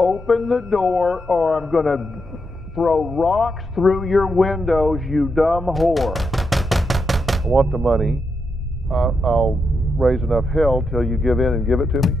open the door or I'm going to throw rocks through your windows, you dumb whore. I want the money. Uh, I'll raise enough hell till you give in and give it to me.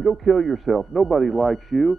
Go kill yourself. Nobody likes you.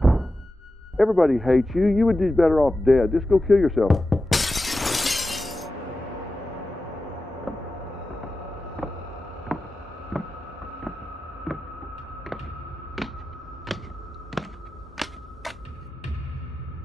Everybody hates you. You would be better off dead. Just go kill yourself.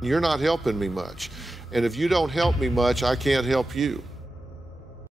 You're not helping me much. And if you don't help me much, I can't help you.